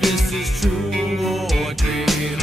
this is true or dream.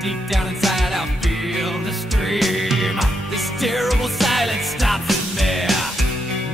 Deep down inside, I feel the stream. This terrible silence stops in me.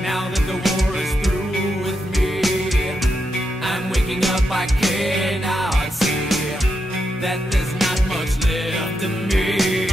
Now that the war is through with me, I'm waking up, I cannot see that there's not much left of me.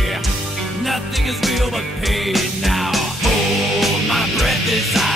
Nothing is real but pain now. Hold my breath as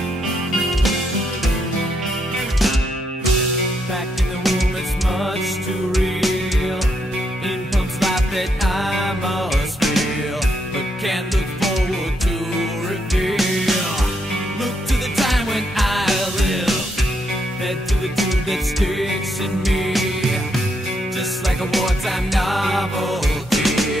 a wartime novelty.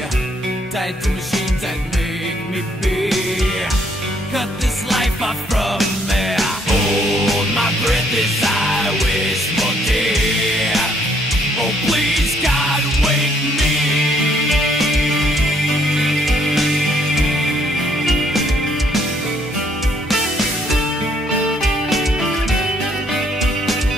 Tied to machines that make me be. Cut this life off from